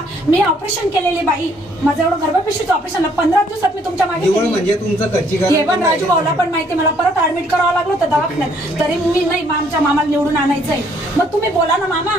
का मी ऑपरेशन केलेली बाई. माझं एवढं गर्भपिशवीचं ऑपरेशन पंधरा दिवसात मी तुमच्या मागे. म्हणजे तुमचं हे पण राजू भाऊला पण माहिती मला परत ऍडमिट करावं लागलं होतं. दवाखान्यात. तरी मी नाही मग आमच्या मामाला निवडून आणायचंय. मग तुम्ही बोला ना मामा.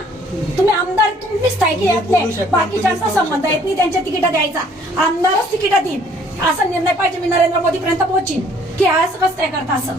तुम्ही आमदार तुम्हीच स्थायिकी तुम्ही यातले. बोलू शकता, बाकीच्यांचा तुम्हीच बोलू संबंध शकता. येत नाही त्यांच्या तिकीट द्यायचा. आमदारच तिकीट देईन असा निर्णय पाहिजे मी नरेंद्र मोदी पर्यंत पोहोचीन. की आज कसं काय करता असं?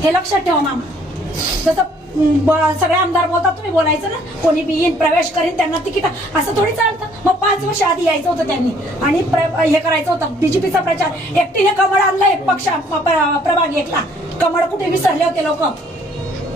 हे लक्षात ठेवा मामा. जसं सगळे आमदार बोलतात तुम्ही बोलायचं ना. कोणी बी येईन प्रवेश करीन त्यांना तिकीट असं थोडी चालतं. मग पाच वर्ष आधी यायचं होतं त्यांनी. आणि प्र- हे करायचं होतं. बीजेपीचा प्रचार. एकटीने कमळ आणलाय पक्ष प्रभाग एकला. कमळ कुठे विसरले होते लोक?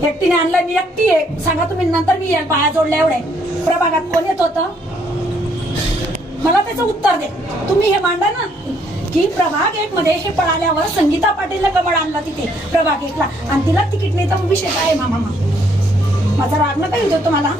एकटीने आणलंय मी एकटी आहे. सांगा तुम्ही नंतर मी येईल पाया जोडल्या एवढे प्रभागात कोण येत होतं? मला त्याचं उत्तर दे. तुम्ही हे मांडा ना. की प्रभाग एक मध्ये हे पळाल्यावर संगीता पाटीलला कमळ आणला तिथे प्रभाग एकला. आणि तिला तिकीट नाही तर मग विषय काय आहे मामा माझा राग ना काही देतो मला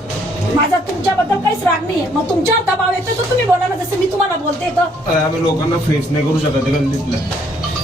माझा तुमच्याबद्दल काहीच राग नाहीये. मग तुमच्यावर दबाव येतो तर तुम्ही बोला ना जसं मी तुम्हाला बोलते तर. आम्ही लोकांना फेस नाही करू शकत गल्लीतल्या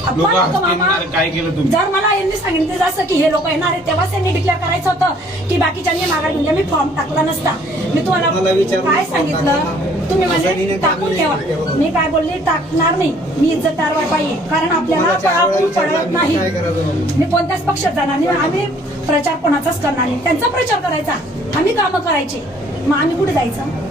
लोक अपमान होतो हसतील मामा. अरे काय केलं तुम्ही? जर मला यांनी सांगितलं जसं की हे लोक येणार आहेत तेव्हाच त्यांनी डिक्लेअर करायचं होतं की बाकीच्यांनी माघार घेऊन घ्या. मी फॉर्म टाकला नसता. मी मला तुम्हाला विचारून काय form सांगितलं? टाकला. तुम्ही म्हणजे टाकून. ठेवा. मी काय बोलले? टाकणार नाही. मी इज्जतदार बाई आहे कारण आपल्याला मला चार वेळा पळापळ विचारलं, पडत मी नाही. काय करायचं? मी कोणत्याच पक्षात जाणार नाही. आम्ही प्रचार कोणाचाच करणार नाही. त्यांचा प्रचार करायचा. आम्ही कामं करायचे. मग आम्ही कुठे जायचं?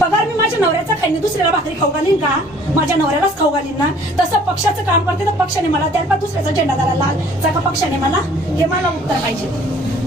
पगार मी माझ्या नवऱ्याचा खाईन दुसऱ्याला भाकरी खाऊ घालीन का? माझ्या नवऱ्यालाच खाऊ घालीन ना? तसं पक्षाचं काम करते तर पक्षाने मला त्याला दुसऱ्याचा झेंडा झाला लाल. का पक्षाने मला हे मला उत्तर पाहिजे.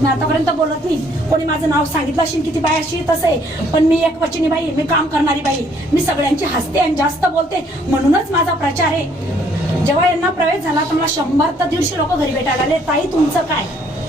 मी आतापर्यंत बोलत नाही. कोणी माझं नाव सांगितलं असेल किती बाई अशी तसं आहे. पण मी एक वचनी बाई मी काम करणारी बाई मी सगळ्यांची हसते आणि जास्त बोलते. म्हणूनच माझा प्रचार आहे. जेव्हा यांना प्रवेश झाला तर मला शंभर तर दीडशे लोक घरी भेटायला आले. ताई तुमचं काय?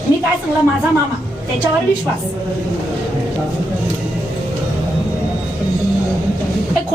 मी काय सांगलं माझा मामा. त्याच्यावर विश्वास.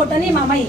खोटं नाही मामाई.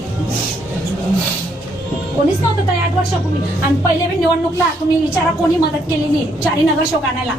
कोणीच नव्हतं ताई आठ वर्षापूर्वी. आणि पहिले मी निवडणूकला तुम्ही विचारा कोणी मदत केलेली चारी नगर शोक आणायला.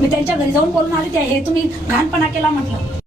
मी त्यांच्या घरी जाऊन बोलून आले ते हे तुम्ही घाणपणा केला म्हटलं.